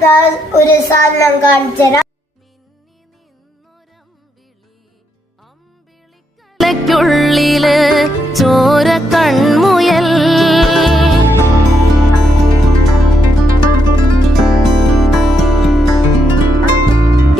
ഒരു സാധനം കാണിച്ചു തരാം ുള്ളിൽ ചോര കൺമുയൽ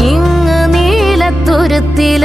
ഇങ്ങ് നീലത്തുരുത്തിൽ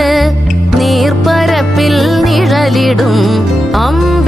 നീർപ്പരപ്പിൽ നിഴലിടും അമ്പിളിക്കലയ്ക്കുള്ളിൽ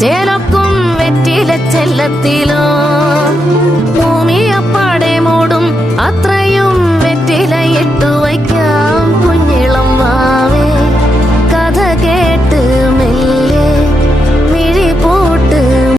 தேனக்கும் வெற்றில செல்லத்திலும்